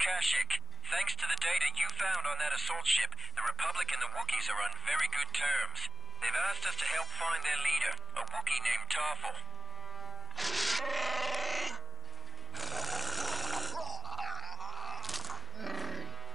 Kashyyyk. Thanks to the data you found on that assault ship, the Republic and the Wookiees are on very good terms. They've asked us to help find their leader, a Wookiee named Tarfful.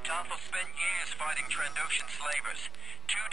Tarfful spent years fighting Trandoshan slavers.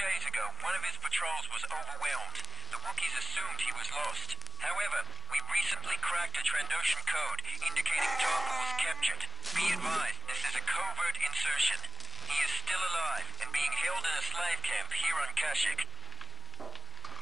Days ago, one of his patrols was overwhelmed. The Wookiees assumed he was lost. However, we recently cracked a Trandoshan code indicating Tarfful was captured. Be advised, this is a covert insertion. He is still alive and being held in a slave camp here on Kashyyyk.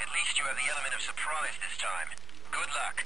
At least you have the element of surprise this time. Good luck.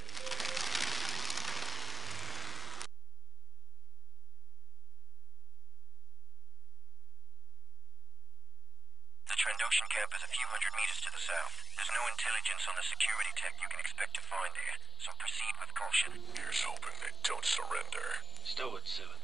The Trandoshan camp is a few hundred meters to the south. There's no intelligence on the security tech you can expect to find there, so proceed with caution. Here's hoping they don't surrender. Stow it, Seven.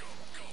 Go, go.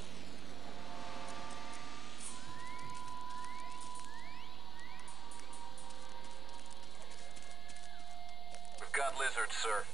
We've got lizards, sir.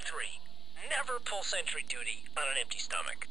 23. Never pull sentry duty on an empty stomach.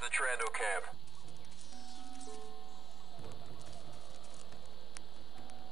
There's the Trando camp.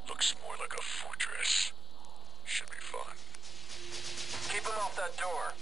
Looks more like a fortress. Should be fun. Keep him off that door.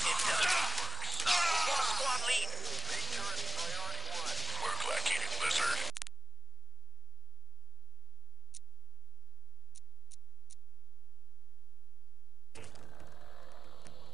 It does. Boss squad lead. Work like eating lizard.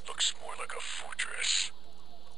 Looks more like a fortress.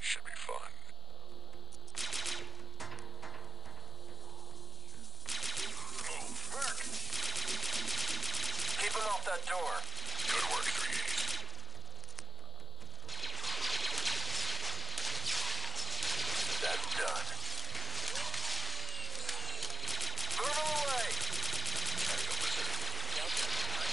Should be fun. Move. Merc! Keep him off that door. Good work, 3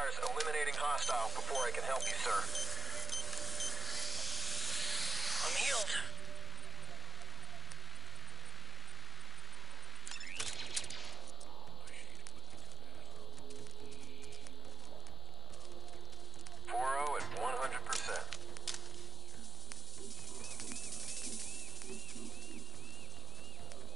requires eliminating hostile before I can help you, sir.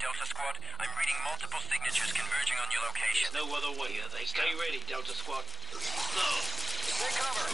Delta Squad, I'm reading multiple signatures converging on your location. There's no other way, are they? Stay ready, Delta Squad. No! Take cover!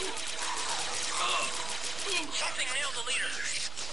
Something nailed the leader.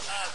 Uh,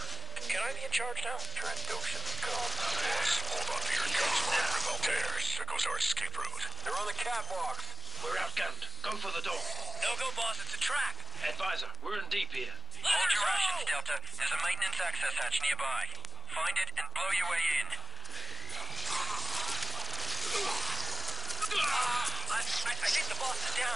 can I be in charge now? Trandoshan's gone. Boss, hold on to your guns while I revolt theirs. There goes our escape route. They're on the catwalks. We're outgunned. Go for the door. No go, boss. It's a trap. Advisor, we're in deep here. Hold your rations, Delta. There's a maintenance access hatch nearby. Find it and blow your way in.